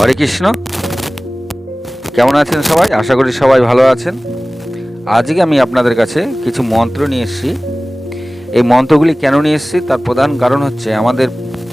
হরে কৃষ্ণ। কেমন আছেন সবাই? আশা করি সবাই ভালো আছেন। আজকে আমি আপনাদের কাছে কিছু মন্ত্র নিয়ে এসেছি। এই মন্ত্রগুলি কেন নিয়ে এসেছি? তার প্রধান কারণ হচ্ছে আমাদের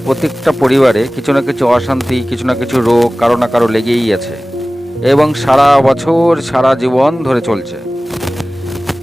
প্রত্যেকটা পরিবারে কিছু না কিছু অশান্তি, কিছু না কিছু রোগ কারও না কারও লেগেই আছে এবং সারা বছর সারা জীবন ধরে চলছে।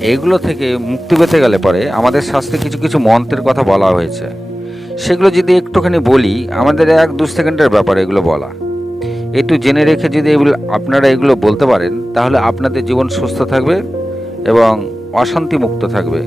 এগুলো থেকে মুক্তি পেতে গেলে পরে আমাদের শাস্ত্রে কিছু কিছু মন্ত্রের কথা বলা হয়েছে। সেগুলো যদি একটুখানি বলি, আমাদের এক দু সেকেন্ডের ব্যাপার এগুলো বলা। একটু জেনে রেখে যদি এগুলো আপনারা এগুলো বলতে পারেন, তাহলে আপনাদের জীবন সুস্থ থাকবে এবং অশান্তি মুক্ত থাকবে।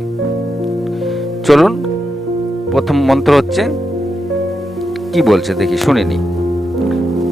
চলুন, প্রথম মন্ত্র হচ্ছে, কি বলছে দেখি, শুনে নি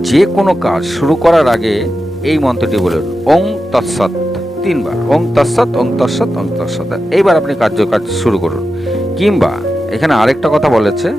যে কোনো কাজ শুরু করার আগে এই মন্ত্রটি বলুন, ওং তৎসৎ, তিনবার, ওং তৎসৎ ওং তৎসৎ ওং তৎসৎ। এইবার আপনি কার্য কাজ শুরু করুন। কিংবা, এখানে আরেকটা কথা বলেছে,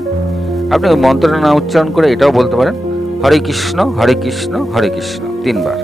আপনি মন্ত্রটা না উচ্চারণ করে এটাও বলতে পারেন হরে কৃষ্ণ হরে কৃষ্ণ হরে কৃষ্ণ। তিনবার।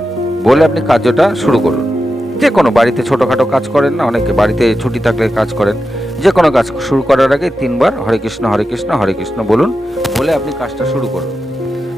বলে আপনি কার্যটা শুরু করুন। যে কোনো বাড়িতে ছোটোখাটো কাজ করেন না, অনেকে বাড়িতে ছুটি থাকলে কাজ করেন। যে কোনো কাজ শুরু করার আগে তিনবার হরে কৃষ্ণ হরে কৃষ্ণ হরে কৃষ্ণ বলুন, বলে আপনি কাজটা শুরু করুন।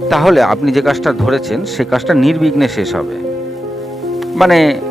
তাহলে আপনি যে কাজটা ধরেছেন, সে কাজটা নির্বিঘ্নে শেষ হবে। মানে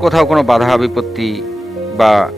কোথাও কোনো বাধা, বিপত্তি বা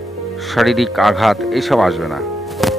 শারীরিক আঘাত এইসব আসবে না।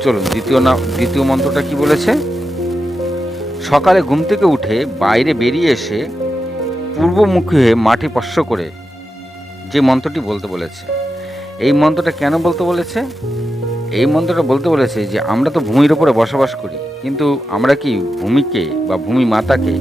চলুন, দ্বিতীয় না, দ্বিতীয় মন্ত্রটা কি বলেছে? সকালে ঘুম থেকে উঠে বাইরে বেরিয়ে এসে পূর্বমুখী হয়ে মাটি স্পর্শ করে যে মন্ত্রটি বলতে বলেছে। এই মন্ত্রটা কেন বলতে বলেছে? এই মন্ত্রটা বলতে বলেছে যে, আমরা তো ভূমির ওপরে বসবাস করি, কিন্তু আমরা কি ভূমিকে বা ভূমি মাতাকে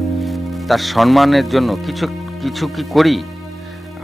তার সম্মানের জন্য কিছু কিছু কি করি?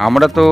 আমরা তো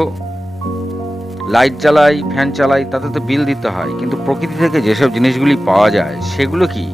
লাইট জ্বালাই, ফ্যান চালাই, তাতে তো বিল দিতে হয়, কিন্তু প্রকৃতি থেকে যেসব জিনিসগুলি পাওয়া যায়, সেগুলো কি?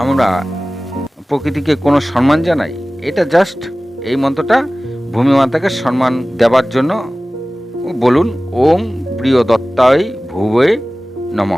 আমরা প্রকৃতিকে কোনো সম্মান জানাই? এটা জাস্ট এই মন্ত্রটা ভূমি মাতাকে সম্মান দেওয়ার জন্য বলুন ওম প্রিয় দত্তায় ভুবে নম।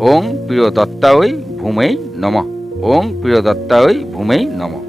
ওং প্রিয় দত্তায় ভূমেই নম। ওং প্রিয় দত্তায় ভূমেই নম।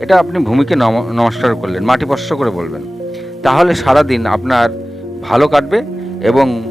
এটা আপনি ভূমিকে নম, নমস্কার করলেন, মাটি স্পর্শ করে বলবেন। তাহলে সারাদিন আপনার ভালো কাটবে এবং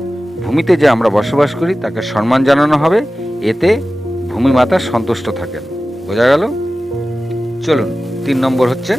ভূমিতে যে আমরা বসবাস করি তাকে সম্মান জানানো হবে, এতে ভূমি মাতা সন্তুষ্ট থাকেন। বোঝা গেল? চলুন, তিন নম্বর হচ্ছে,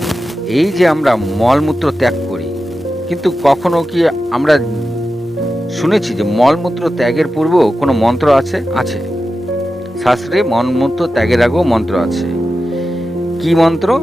এই যে আমরা মলমূত্র ত্যাগ করি, কিন্তু কখনো কি আমরা শুনেছি যে মলমূত্র ত্যাগের পূর্বেও কোনো মন্ত্র আছে? আছে। শাস্ত্রে মলমূত্র ত্যাগের আগেও মন্ত্র আছে। কি মন্ত্র?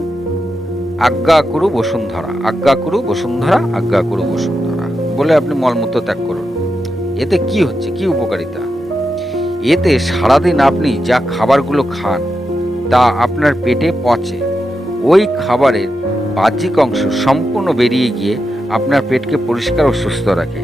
আজ্ঞা করু বসুন্ধরা। আজ্ঞা করু বসুন্ধরা, আজ্ঞা করু বসুন্ধরা। বলে আপনি মলমূত্র ত্যাগ করুন। এতে কি হচ্ছে? কি উপকারিতা? এতে সারাদিন আপনি যা খাবারগুলো খান, তা আপনার পেটে পচে। ওই খাবারের বাহ্যিক অংশ সম্পূর্ণ বেরিয়ে গিয়ে আপনার পেটকে পরিষ্কার ও সুস্থ রাখে।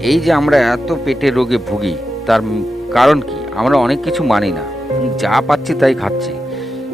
এই যে আমরা এত পেটে রোগে ভুগি, তার কারণ কি? আমরা অনেক কিছু মানি না। যা পাচ্ছি তাই খাচ্ছি।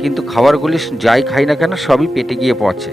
কিন্তু খাবারগুলি যাই খাই না কেন, সবই পেটে গিয়ে পচে।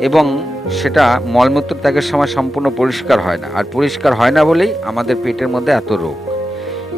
এবং সেটা মলমূত্র ত্যাগের সময় সম্পূর্ণ পরিষ্কার হয় না। আর পরিষ্কার হয় না বলেই আমাদের পেটের মধ্যে এত রোগ।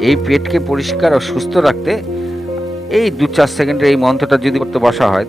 এই পেটকে পরিষ্কার ও সুস্থ রাখতে এই দু চার সেকেন্ডের এই মন্ত্রটা যদি করতে বসা হয়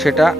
সেটা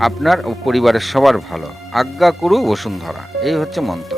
আপনার ও পরিবারের সবার ভালো। আজ্ঞা করু বসুন্ধরা, এই হচ্ছে মন্ত্র।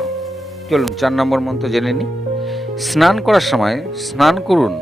চলুন, চার নম্বর মন্ত্র জেনে নিই স্নান করার সময় স্নান করুন।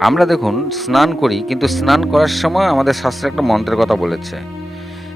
আমরা দেখুন, স্নান করি, কিন্তু স্নান করার সময় আমাদের শাস্ত্রে একটা মন্ত্রের কথা বলেছে।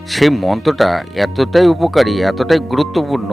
সেই মন্ত্রটা এতটাই উপকারী, এতটাই গুরুত্বপূর্ণ,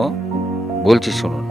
বলছি শুনুন।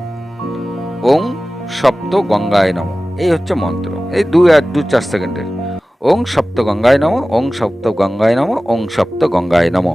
ওং সপ্ত গঙ্গায় নম, এই হচ্ছে মন্ত্র। এই দুই আর দু চার সেকেন্ডের। ওং সপ্ত গঙ্গায় নম, ওং সপ্ত গঙ্গায় নম, ওং সপ্ত গঙ্গায় নম।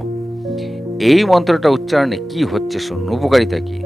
এই মন্ত্রটা উচ্চারণে কি হচ্ছে শুনুন, উপকারিতা কি?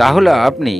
তাহলে আপনি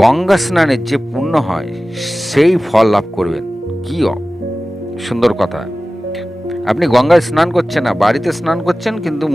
গঙ্গা স্নানের যে পুণ্য হয়, সেই ফল লাভ করবেন। কি সুন্দর কথা। আপনি গঙ্গায় স্নান করছেন না, বাড়িতে স্নান করছেন, কিন্তু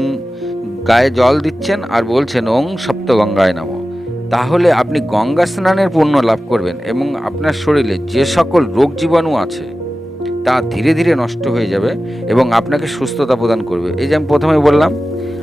গায়ে জল দিচ্ছেন আর বলছেন ওং সপ্ত গঙ্গায় নাম। তাহলে আপনি গঙ্গা স্নানের পুণ্য লাভ করবেন এবং আপনার শরীরে যে সকল রোগ জীবাণু আছে তা ধীরে ধীরে নষ্ট হয়ে যাবে এবং আপনাকে সুস্থতা প্রদান করবে। এই যে আমি প্রথমে বললাম,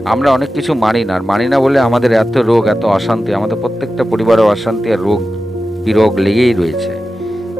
আমরা অনেক কিছু মানি না। আর মানি না বলে আমাদের এত রোগ, এত অশান্তি, আমাদের প্রত্যেকটা পরিবারের অশান্তি আর রোগ বিরোগ লেগেই রয়েছে।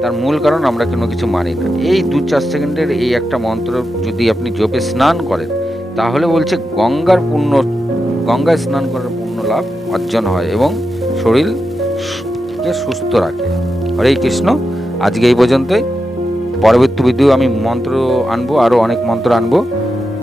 তার মূল কারণ আমরা কোনো কিছু মানি না। এই দু চার সেকেন্ডের এই একটা মন্ত্র যদি আপনি জপে স্নান করেন, তাহলে বলছে গঙ্গার পুণ্য গঙ্গায় স্নান করার পুণ্য লাভ অর্জন হয় এবং শরীরকে সুস্থ রাখে। হরে কৃষ্ণ। আজকে এই পর্যন্তই। পরবর্তী ভিডিও আমি মন্ত্র আনব আরও অনেক মন্ত্র আনব,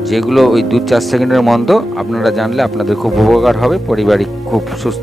যেগুলো ওই দু চার সেকেন্ডের মন্ত্র, আপনারা জানলে আপনাদের খুব উপকার হবে পারিবারিক খুব সুস্থ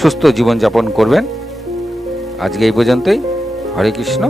সুস্থ জীবনযাপন করবেন। আজকে এই পর্যন্তই। হরে কৃষ্ণ।